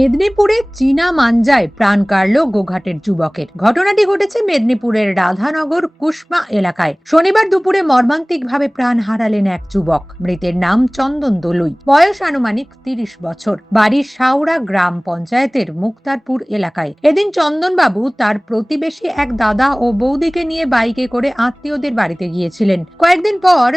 মেদিনীপুরে চীনা মাঞ্জায় প্রাণ কাড়ল গোঘাটের যুবকের। ঘটনাটি ঘটেছে মেদিনীপুরের রাধানগর কুসমা এলাকায়। শনিবার দুপুরে মর্মান্তিকভাবে প্রাণ হারালেন এক যুবক। মৃতের নাম চন্দন দলুই। বয়স আনুমানিক তিরিশ বছর। বাড়ির শাওড়া গ্রাম পঞ্চায়েতের মুক্তারপুর এলাকায়। এদিন চন্দনবাবু তার প্রতিবেশী এক দাদা ও বৌদিকে নিয়ে বাইকে করে আত্মীয়দের বাড়িতে গিয়েছিলেন। কয়েকদিন পর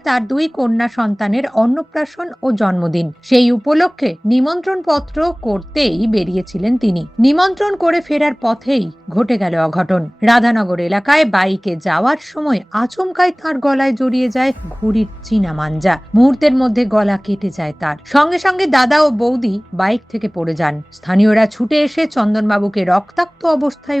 তার দুই কন্যা সন্তানের অন্নপ্রাশন ও জন্মদিন। সেই উপলক্ষে নিমন্ত্রণ পত্র করতেই বেরিয়েছিলেন তিনি। নিমন্ত্রণ করে ফেরার পথেই ঘটে গেল অঘটন। রাধানগর এলাকায় বাইকে যাওয়ার সময় আচমকায় তার গলায় জড়িয়ে যায় ঘুড়ির চীনা মাঞ্জা। মুহূর্তের মধ্যে গলা কেটে যায় তার। সঙ্গে সঙ্গে দাদা ও বৌদি বাইক থেকে পড়ে যান। স্থানীয়রা ছুটে এসে চন্দনবাবুকে রক্তাক্ত অবস্থায়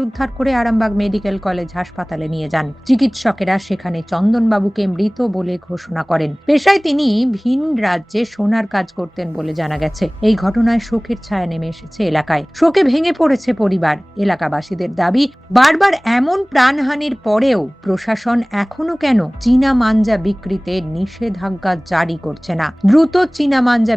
উদ্ধার করে আরামবাগ মেডিকেল কলেজ হাসপাতালে নিয়ে যান। চিকিৎসকেরা সেখানে চন্দনবাবুকে মৃত বলে ঘোষণা করেন। পেশায় তিনি ভিন রাজ্যে সোনার কাজ করতেন বলে জানা গেছে। এই ঘটনায় শোকের ছায়া নেমে এসেছে। এলাকায়। শোকে ভেঙে পড়েছে পরিবার। এলাকাবাসীদের দাবি, বারবার এমন প্রাণহানির পরেও প্রশাসন এখনও কেন চীনা মাঞ্জা বিক্রিতে নিষেধাজ্ঞা জারি করছে না? দ্রুত চীনা মাঞ্জা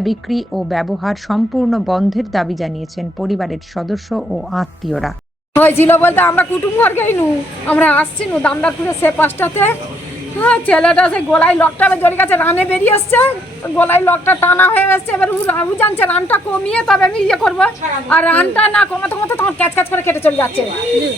বিক্রি ও ব্যবহার সম্পূর্ণ বন্ধের দাবি জানিয়েছেন পরিবারের সদস্য ও আত্মীয়রা। হয়েছিল বলতে আমরা কুটুম ঘর গেইনু। আমরা আসছি নু দামদারপুরে সে পাঁচটাতে। হ্যাঁ ছেলেটা সে গলায় লকটা জড়ি কাছে রানে বেরিয়ে এসছে। গলায় লকটা টানা হয়ে এসছে এবার উ জানছে রানটা কমিয়ে তবে আমি ইয়ে করব। আর রানটা না কমাতে কমাতে তখন ক্যাচ ক্যাচ করে কেটে চলে যাচ্ছে।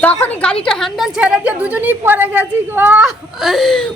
তখনই গাড়িটা হ্যান্ডেল ছেড়ে দিয়ে দুজনেই পড়ে গেছি গো।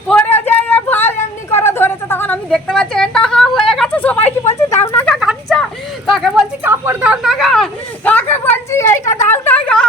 পড়ে যায় ভাই, এমনি করে ধরেছে। তখন আমি দেখতে পাচ্ছি এটা হা হয়ে গেছে। সবাই কি বলছি, দাও না গা গামছা। তাকে বলছি, কাপড় দাও না গা। তাকে বলছি, এইটা দাও না গা।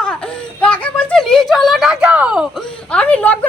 তাকে বলছি নিয়ে চলো না গো। আমি লোকগুলোকে বলছি তোমরা কি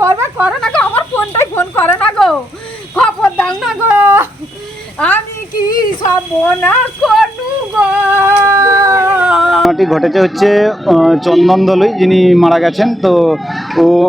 করবে, করো না গো, আমার ফোনটাই ফোন করে না গো। খবর দাও না গো। আমি কি সব করনু গো? ঘটনাটি ঘটেছে হচ্ছে চন্দন দলুই যিনি মারা গেছেন, তো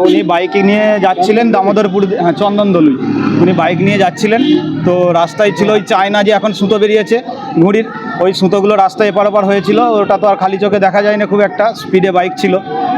উনি বাইকে নিয়ে যাচ্ছিলেন দামোদরপুর হ্যাঁ চন্দন দলুই উনি বাইক নিয়ে যাচ্ছিলেন, তো রাস্তায় ছিল ওই চায়না যে এখন সুতো বেরিয়েছে ঘুড়ির, ওই সুতোগুলো রাস্তায় এপার ওপার হয়েছিল, ওটা তো আর খালি চোখে দেখা যায় না খুব একটা স্পিডে বাইক ছিল।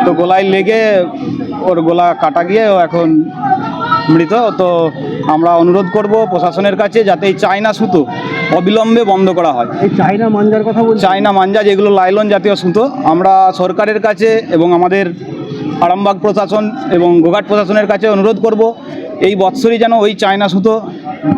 তো গোলায় লেগে ওর গোলা কাটা গিয়ে ও এখন মৃত। তো আমরা অনুরোধ করব প্রশাসনের কাছে যাতে এই চায়না সুতো অবিলম্বে বন্ধ করা হয়। এই চাইনা মাঞ্জার কথা বলছি চায়না মাঞ্জা যেগুলো লাইলন জাতীয় সুতো আমরা সরকারের কাছে এবং আমাদের আরামবাগ প্রশাসন এবং গোঘাট প্রশাসনের কাছে অনুরোধ করব এই বৎসরই যেন ওই চায়না সুতো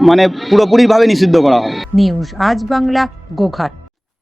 মানে পুরোপুরিভাবে নিষিদ্ধ করা হয়। নিউজ আজ বাংলা গোঘাট।